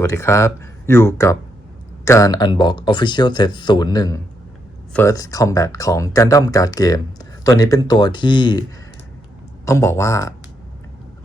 สวัสดีครับ อยู่กับการ Unbox Official Set 01 First Combat ของ Gundam Card Game ตัวนี้เป็นตัวที่ต้องบอกว่า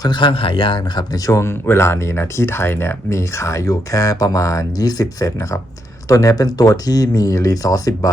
ค่อนข้างหายากนะครับ ในช่วงเวลานี้นะ ที่ไทยเนี่ยมีขายอยู่แค่ประมาณ 20 เซตนะครับ ตัวนี้เป็นตัวที่มี Resource 10 ใบ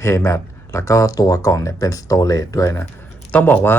Paymat แล้วก็ตัวกล่องเนี่ยเป็น Storage ด้วยนะ ต้องบอกว่า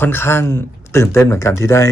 ค่อนข้างตื่นเต้นเหมือนกันที่ได้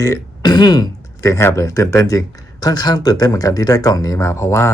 เสียงแหบเลย ตื่นเต้นจริง ค่อนข้างตื่นเต้นเหมือนกันที่ได้กล่องนี้มา เพราะว่า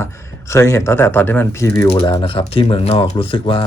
เคยเห็นตั้งแต่ตอนที่มันพรีวิวแล้วนะครับ ที่เมืองนอกรู้สึกว่า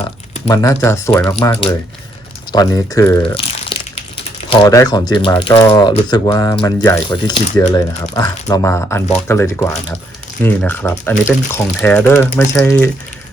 มันน่าจะสวยมากๆเลย ตอนนี้คือ พอได้ของจริงมาก็รู้สึกว่ามันใหญ่กว่าที่คิดเยอะเลยนะครับอะเรามาอันบ็อกกันเลยดีกว่านะครับ นี่นะครับ อันนี้เป็นของแท้เด้อไม่ใช่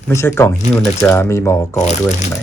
ไม่ใช่กล่องหิ้วนะจ๊ะมีมอกอด้วยเห็นไหม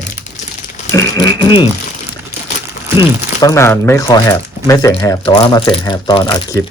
ตั้งนานไม่คอแหบไม่เสียงแหบแต่ว่ามาเสียงแหบตอนอัดคลิป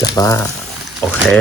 จะบ้า เค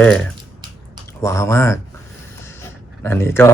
ว้าวมาก อันนี้ก็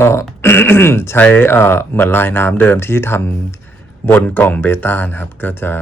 ใช้เอเหมือนลายน้ำเดิมที่ทำบนกล่องเบต้านะครับ ก็จะ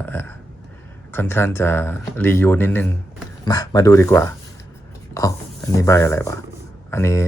ค่อนข้างจะรียูนิดนึง มา มาดูดีกว่าอ๋ออันนี้ใบอะไรวะ อันนี้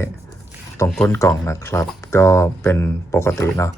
ตรงก้นกล่องนะครับ ก็เป็นปกติเนาะ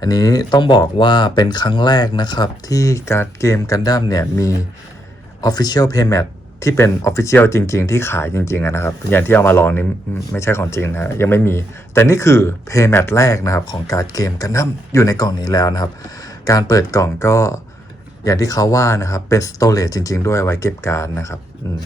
อันนี้ต้องบอกว่าเป็นครั้งแรกนะครับที่การ์ดเกมกันดั้มเนี่ยมี Official Payment ที่เป็น Official จริง ๆ ที่ขายจริงๆนะครับ อย่างที่เอามาลองนี้ไม่ไม่ใช่ของจริงนะยังไม่มี แต่นี่คือ Payment แรกนะครับ ของการ์ดเกมกันดั้มอยู่ในกล่องนี้แล้วนะครับ การเปิดกล่องก็อย่างที่เขาว่านะครับ เป็น storage จริง ๆ ด้วยไว้เก็บการ์ดนะครับ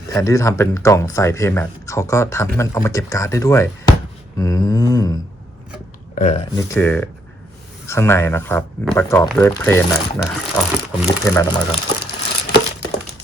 แทนที่จะทำเป็นกล่องใส่ Payment เขาก็ทำให้มันเอามาเก็บการ์ดได้ด้วย อืมเออนี่คือข้างในนะครับ ประกอบด้วยเพลย์แมทนะอ๋อผมยิบเพลย์แมทออกมาก่อน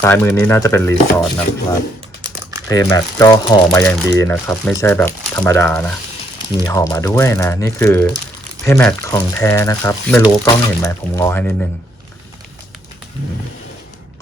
ซ้ายมือนี้น่าจะเป็นรีสอร์ทนะครับเพย์แมทก็ห่อมาอย่างดีนะครับ ไม่ใช่แบบธรรมดานะ มีห่อมาด้วยนะ นี่คือเพย์แมทของแท้นะครับ ไม่รู้กล้องเห็นไหมผมงอให้นิดนึง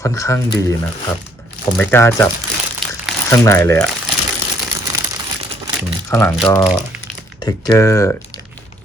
ค่อนข้างดีนะครับ ผมไม่กล้าจับข้างในเลยอะข้างหลังก็เท็กเจอร์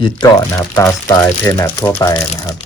ยึดเกาะนะครับ ตามสไตล์เพย์แมททั่วไปนะครับ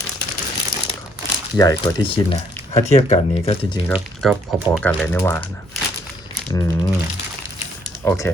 ใหญ่กว่าที่คิดนะ ถ้าเทียบกันนี้ก็จริง ๆ ก็ก็พอๆกันเลยนี่ว่านะ อืม โอเค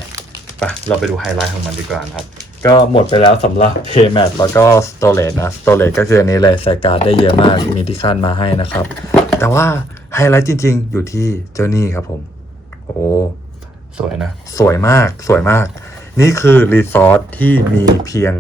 ไปเราไปดูไฮไลท์ของมันดีกว่านะครับ ก็หมดไปแล้วสำหรับ Paymat แล้วก็ Storage นะ Storage ก็คืออันนี้เลยใส่การ์ดได้เยอะมาก มีที่ขั้นมาให้นะครับ แต่ว่าไฮไลท์จริง ๆ อยู่ที่เจ้านี่ครับผม โอ้สวยนะ สวยมากสวยมาก นี่คือรีสอร์ทที่มีเพียง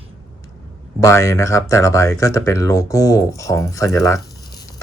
10 ใบนะครับ แต่ละใบก็จะเป็นโลโก้ของสัญลักษณ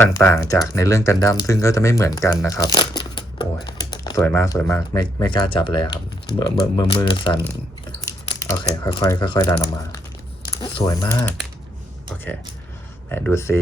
ต่างๆ จากในเรื่องกันดั้มซึ่งก็จะไม่เหมือนกันนะครับ โอ้ยสวยมากสวยมากไม่ไม่กล้าจับเลยครับมือมือมือมือสั่นโอเค ค่อยๆค่อยๆดันออกมา สวยมาก โอเคไหนดูซิ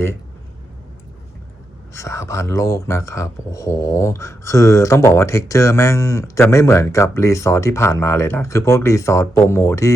สาพันโลกนะครับ โอ้โห คือต้องบอกว่าเท็กเจอร์แม่งจะไม่เหมือนกับรีซอสที่ผ่านมาเลยนะ คือพวกรีซอสโปรโมที่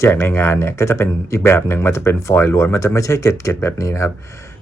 แจกในงานเนี่ย ก็จะเป็นอีกแบบหนึ่งมันจะเป็นฟอยล์ล้วน มันจะไม่ใช่เกล็ดเกล็ดแบบนี้นะครับ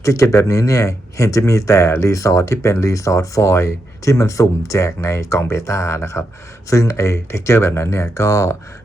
กล็ดเกล็ดแบบนี้เนี่ย เห็นจะมีแต่รีซอสที่เป็นรีซอสฟอยที่มันสุ่มแจกในกล่องเบต้านะครับ ซึ่งไอเท็กเจอร์แบบนั้นเนี่ยก็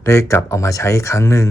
ได้กลับเอามาใช้อีกครั้งหนึ่ง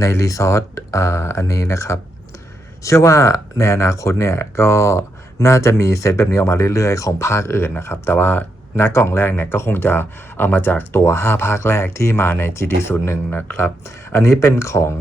ในรีซอสอ่าอันนี้นะครับ เชื่อว่าในอนาคตเนี่ยก็น่าจะมีเซตแบบนี้ออกมาเรื่อยๆ ของภาคอื่นนะครับ แต่ว่าณกล่องแรกเนี่ยก็คงจะเอามาจากตัว 5 ภาคแรกที่มาใน GD01 นะครับ อันนี้เป็นของ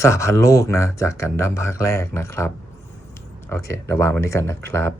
สหพันธ์โลกนะ จากกันดั้มภาคแรกนะครับ โอเคเดี๋ยววางวันนี้กันนะครับ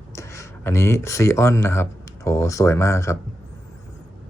อันนี้ซีออนนะครับโหสวยมากครับ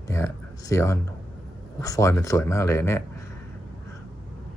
เนี่ยซีออนฟอยล์มันสวยมากเลยเนี่ย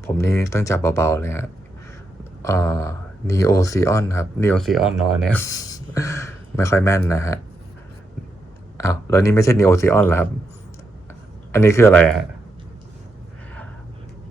ผมนี่ต้องจับเบาๆเลยฮะอ่า Neo Xeon ครับ Neo Xeon เนาะอันเนี้ยไม่ค่อยแม่นนะฮะอ้าวแล้วนี่ไม่ใช่ Neo Xeon เหรอครับ อันนี้คืออะไรฮะ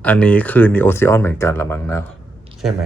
อันนี้คือ Neo Xeon เหมือนกันละมั้งนะใช่ไหม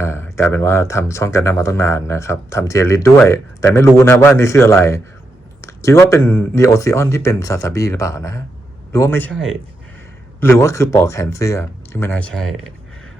อ่ากลายเป็นว่าทำช่องกันทำมาตั้งนานนะครับทำเทียริดด้วย แต่ไม่รู้นะว่านี่คืออะไร คิดว่าเป็น Neo Xeon ที่เป็นซาซาบิหรือเปล่านะหรือว่าไม่ใช่ หรือว่าคือปอกแขนเสื้อที่ไม่น่าใช่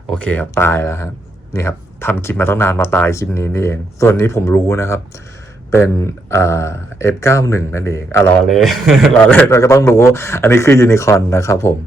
โอเคครับตายแล้วครับนี่ครับทำคลิปมาตั้งนานมาตายคลิปนี้นี่เอง ส่วนนี้ผมรู้นะครับ เป็นเอ่า F91 นั่นเองอะรอเลยรอเลยเราก็ต้องรู้ อันนี้คือยูนิคอนนะครับผม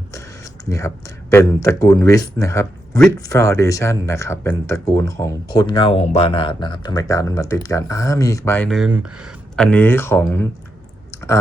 นี่ครับ เป็นตระกูลวิสนะครับ วิสฟ u วเดชันนะครับ เป็นตระกูลของโคตรเงาของบานาดนะครับทำไมการมันมาติดกันอ่ามีอีกใบหนึ่งอันนี้ของอ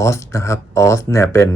อสนะครับออสเนี่ยเป็น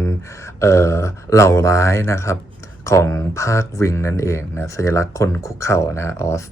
เอ่อเหล่าร้ายนะครับของภาควิงนั่นเองนะสัญลักษณ์คนคุกเข่านะออส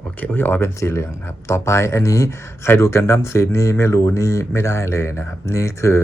โอเคอุ้ยออสเป็นสีเหลืองครับ ต่อไปอันนี้ใครดูกันดั้มซีนนี่ไม่รู้นี่ไม่ได้เลยนะครับ นี่คือ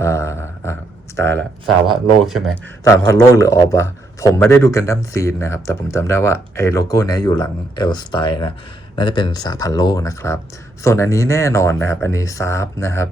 อ่าอ่าตายละสาวะโลกใช่ไหมสาวะโลกหรือออฟอะ ผมไม่ได้ดูกันดั้มซีนนะครับ แต่ผมจำได้ว่าไอ้โลโก้นี้อยู่หลังเอลสไตล์นะน่าจะเป็นสาพันโลกนะครับ ส่วนอันนี้แน่นอนนะครับ อันนี้ซาร์ฟนะครับ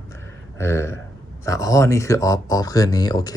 เออสาอ๋อนี่คือออฟออฟคืออนนี้โอเค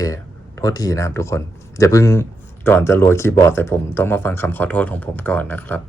โทษทีนะครับทุกคนอย่าเพิ่งก่อนจะโรยคีย์บอร์ดใส่ผมต้องมาฟังคำขอโทษของผมก่อนนะครับ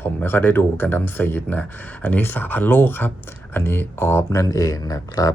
ผมไม่ค่อยได้ดูกันดั้มซีดนะ อันนี้สาพันโลกครับ อันนี้ออฟนั่นเองนะครับ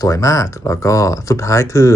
สวยมากแล้วก็สุดท้ายคือ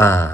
อ่า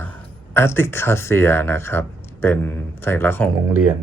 อาร์ติคาเซียนะครับ เป็นสัญลักษณ์ของโรงเรียน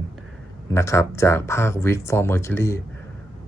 นะครับ จากภาควิกฟอร์เมอร์คิลี่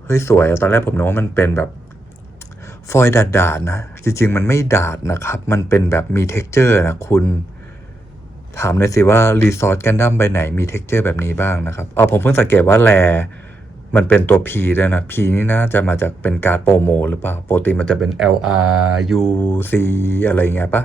เฮ้ยสวยตอนแรกผมนึกว่ามันเป็นแบบฟอยล์ดาดนะ จริง ๆ มันไม่ดาดนะครับ มันเป็นแบบมีเท็กเจอร์นะคุณ ถามเลยสิว่ารีซอสกันดั้มใบไหนมีเท็กเจอร์แบบนี้บ้างนะครับ เอาผมเพิ่งสังเกตว่าแลมันเป็นตัว P ด้วยนะ P นี่น่าจะมาจากเป็นการโปรโมหรือเปล่าปกติมันจะเป็น LR UC อะไรเงี้ยปะ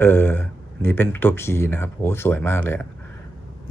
เออ นี่เป็นตัว P นะครับโอ้สวยมากเลยอะ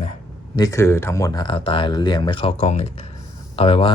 นะนี่คือทั้งหมดนะเอาตายแล้วเรียงไม่เข้ากล้องอีก เอาไปว่า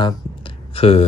คือ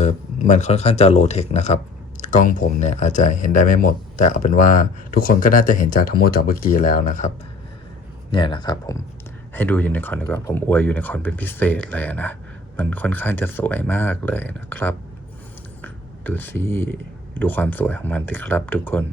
มันค่อนข้างจะโลเทคนะครับ กล้องผมเนี่ยอาจจะเห็นได้ไม่หมด แต่เอาเป็นว่าทุกคนก็น่าจะเห็นจากทั้งหมดจากเมื่อกี้แล้วนะครับ เนี่ยนะครับผมให้ดูยูนิคอร์นดีกว่าผมอวยยูนิคอร์นเป็นพิเศษเลยนะ มันค่อนข้างจะสวยมากเลยนะครับ ดูสิดูความสวยของมันสิครับทุกคน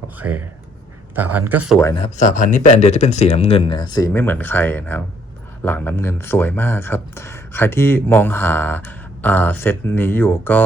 โอเค สาพันธ์ก็สวยนะครับสาพันธ์นี่เป็นเดียวที่เป็นสีน้ำเงินนะสีไม่เหมือนใครนะครับ หลังน้ำเงินสวยมากครับ ใครที่มองหาอ่าเซตนี้อยู่ก็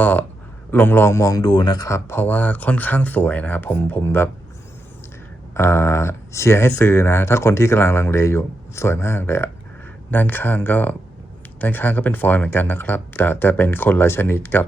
ลองลองมองดูนะครับ เพราะว่าค่อนข้างสวยนะครับ ผมผมแบบอ่าเชียร์ให้ซื้อนะ ถ้าคนที่กำลังลังเลอยู่สวยมากเลยอะด้านข้างก็ด้านข้างก็เป็นฟอยล์เหมือนกันนะครับ แต่จะเป็นคนละชนิดกับ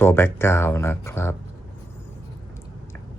ตัวแบ็กกราวนะครับ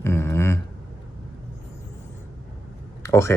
อืม โอเค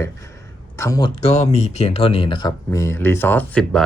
ทั้งหมดก็มีเพียงเท่านี้นะครับ มีรีซอส10 ใบ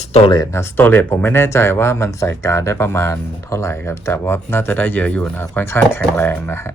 สโตร g นะสโตร g ผมไม่แน่ใจว่ามันใส่การ์ดได้ประมาณเท่าไหร่ครับ แต่ว่าน่าจะได้เยอะอยู่นะครับ ค่อนข้างแข็งแรงนะฮะ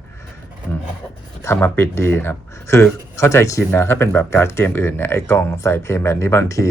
ทำมาปิดดีครับ คือเข้าใจคิดนะ ถ้าเป็นแบบการ์ดเกมอื่นเนี่ยไอ้กล่องใส่เพย์แมนนี่บางที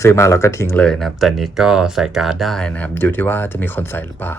ซื้อมาเราก็ทิ้งเลยนะครับ แต่นี้ก็ใส่การ์ดได้นะครับ อยู่ที่ว่าจะมีคนใส่หรือเปล่า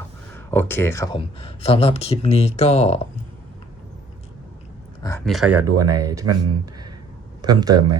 โอเคครับผมสำหรับคลิปนี้ก็ มีใครอยากดูอันไหนที่มันเพิ่มเติมไหม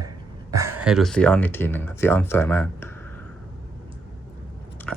ให้ดูซีออนอีกทีหนึ่งซีออนสวยมาก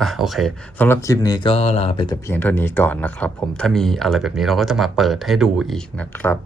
อะโอเคสำหรับคลิปนี้ก็ลาไปแต่เพียงเท่านี้ก่อนนะครับ ผมถ้ามีอะไรแบบนี้เราก็จะมาเปิดให้ดูอีกนะครับ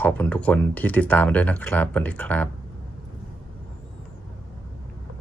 ขอบคุณทุกคนที่ติดตามด้วยนะครับสวัสดีครับ